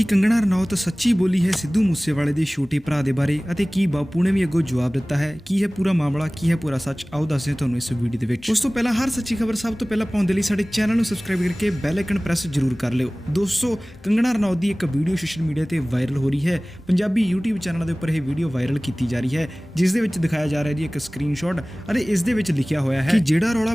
ਕੀ ਕੰਗਣਾ ਰਣੌਤ ਸੱਚੀ ਬੋਲੀ ਹੈ ਸਿੱਧੂ ਮੂਸੇਵਾਲੇ ਦੇ ਛੋਟੇ ਭਰਾ ਦੇ ਬਾਰੇ ਅਤੇ ਕੀ ਬਾਪੂ ਨੇ ਵੀ ਅੱਗੋਂ ਜਵਾਬ ਦਿੱਤਾ ਹੈ ਕੀ ਹੈ ਪੂਰਾ ਮਾਮਲਾ ਕੀ ਹੈ ਪੂਰਾ ਸੱਚ ਆਓ ਦੱਸਦੇ ਤੁਹਾਨੂੰ ਇਸ ਵੀਡੀਓ ਦੇ ਵਿੱਚ। ਉਸ ਤੋਂ ਪਹਿਲਾਂ ਹਰ ਸੱਚੀ ਖਬਰ ਸਭ ਤੋਂ ਪਹਿਲਾਂ ਪਾਉਣ ਦੇ ਲਈ ਸਾਡੇ ਚੈਨਲ ਨੂੰ ਸਬਸਕ੍ਰਾਈਬ ਕਰਕੇ ਬੈਲ ਆਈਕਨ ਪ੍ਰੈਸ ਜ਼ਰੂਰ ਕਰ ਲਿਓ। ਦੋਸਤੋ ਕੰਗਣਾ ਰਣੌਤ ਦੀ ਇੱਕ ਵੀਡੀਓ ਸੋਸ਼ਲ ਮੀਡੀਆ ਤੇ ਵਾਇਰਲ ਹੋ ਰਹੀ ਹੈ। ਪੰਜਾਬੀ YouTube ਚੈਨਲ ਦੇ ਉੱਪਰ ਇਹ ਵੀਡੀਓ ਵਾਇਰਲ ਕੀਤੀ ਜਾ ਰਹੀ ਹੈ ਜਿਸ ਦੇ ਵਿੱਚ ਦਿਖਾਇਆ ਜਾ ਰਿਹਾ ਜੀ ਇੱਕ ਸਕਰੀਨਸ਼ਾਟ ਅਤੇ ਇਸ ਦੇ ਵਿੱਚ ਲਿਖਿਆ ਹੋਇਆ ਹੈ ਕਿ ਜਿਹੜਾ ਰੌਲਾ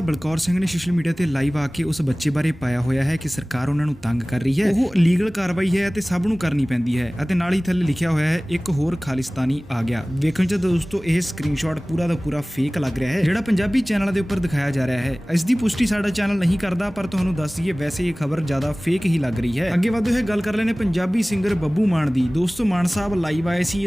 ਬਲਕੌਰ ਸਿੰਘ ਨੇ ਸੋਸ਼ਲ ਮੀਡੀਆ ਤੇ ਲਾਈਵ ਆ ਕੇ ਉਸ ਬੱਚੇ ਬਾਰੇ ਪਾਇਆ ਹੋਇਆ ਹੈ ਕਿ ਸਰਕਾਰ ਉਹਨਾਂ ਨੂੰ ਤੰਗ ਕਰ ਰਹੀ ਹੈ। ਉਹ ਲੀਗਲ ਕਾਰਵਾਈ ਹੈ ਅਤੇ ਸਭ ਨੂੰ ਕਰਨੀ ਪੈਂਦੀ ਹੈ ਅਤੇ ਨਾਲ ਹੀ ਥੱਲੇ ਲਿਖਿਆ ਹੋਇਆ ਹੈ, ਇੱਕ ਹੋਰ ਖਾਲਿਸਤਾਨੀ ਆ ਗਿਆ। ਵੇਖਣ ਚ ਦੋਸਤੋ ਇਹ ਸਕਰੀਨਸ਼ਾਟ ਪੂਰਾ ਦਾ ਪੂਰਾ ਫੇਕ ਲੱਗ ਰਿਹਾ ਹੈ। ਜਿਹੜਾ ਪੰਜਾਬੀ ਚੈਨਲ ਦੇ ਉੱਪਰ ਦਿਖਾਇਆ ਜਾ ਰਿਹਾ ਹੈ, ਇਸ ਦੀ ਪੁਸ਼ਟੀ ਸਾਡਾ ਚੈਨਲ ਨਹੀਂ ਕਰਦਾ, ਪਰ ਤੁਹਾਨੂੰ ਦੱਸ ਦਈਏ ਵੈਸੇ ਇਹ ਖਬਰ ਜ਼ਿਆਦਾ ਫੇਕ ਹੀ ਲੱਗ ਰਹੀ ਹੈ। ਅੱਗੇ ਵਧਦੇ ਹੋਏ ਗੱਲ ਕਰ ਲੈਣੇ ਪੰਜਾਬੀ ਸਿੰਗਰ ਬੱਬੂ ਮਾਨ ਦੀ। ਦੋਸਤੋ ਮਾਨ ਸਾਹਿਬ ਲਾਈਵ ਆਏ ਸੀ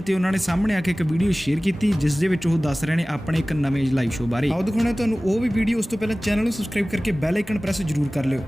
ਅਤੇ ਉਹਨਾਂ ਨੇ ਸਾਹਮਣੇ ਆ ਕੇ ਇੱਕ ਵੀਡੀਓ ਸ਼ੇਅਰ ਕੀਤੀ, ਜਿਸ ਦੇ ਵਿੱਚ ਉਹ ਦੱਸ ਰਹੇ ਨੇ ਆਪਣੇ ਇੱਕ ਨਵੇਂ ਲਾਈਵ ਸ਼ੋਅ ਬਾਰੇ। ਆਓ ਦਿਖਾਉਣਾ ਤੁਹਾਨੂੰ ਉਹ ਵੀ ਵੀਡੀਓ ਉਸ ਤੋਂ ਪਹਿਲਾਂ ਚੈਨਲ ਨੂੰ ਸਬਸਕ੍ਰਾਈਬ ਕਰਕੇ ਬੈਲ ਆਈਕਨ ਪ੍ਰੈਸ ਜ਼ਰੂਰ ਕਰ ਲਿਓ।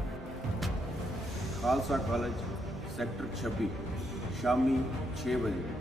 ਖਾਲਸਾ ਕਾਲਜ ਸੈਕਟਰ 26 ਸ਼ਾਮੀ 6 ਵਜੇ।